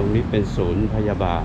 ตรงนี้เป็นศูนย์พยาบาล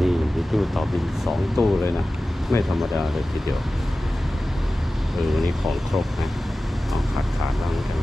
นี่มีตู้ต่อบินสองตู้เลยนะ ไม่ธรรมดาเลยทีเดียวเออวันนี้ของครบนะของขาดขาดบ้างกัน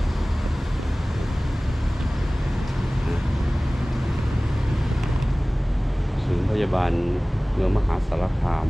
ศูนย์พยาบาลเมืองมหาสารคาม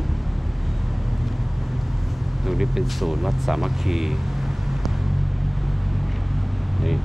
ตรงนี้เป็นศูนย์วัดสามัคคี นี่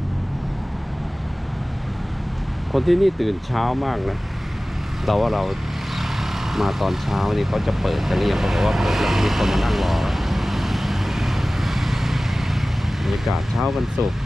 คนที่นี่ตื่นเช้ามากนะเราว่าเรามาตอนเช้านี่เขาจะเปิดกันหรือยังเขาบอกว่าเปิดแล้วมีคนมานั่งรอบรรยากาศเช้าวันศุกร์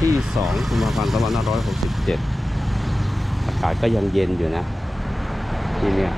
ที่2กุมภาพันธ์2567 อากาศก็ยังเย็นอยู่นะ ที่เนี่ย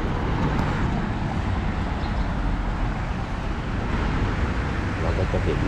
เราก็จะเห็น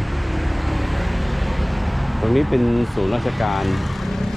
ตรงนี้เป็นศูนย์ราชการ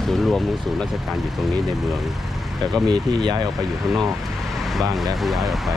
ศูนย์รวมของศูนย์ราชการอยู่ตรงนี้ในเมือง แต่ก็มีที่ย้ายออกไปอยู่ข้างนอกบ้างแล้วที่ย้ายออกไป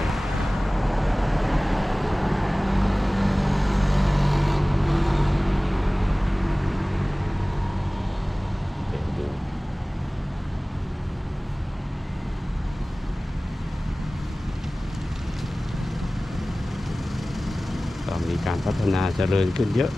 มีการพัฒนาเจริญขึ้นเยอะ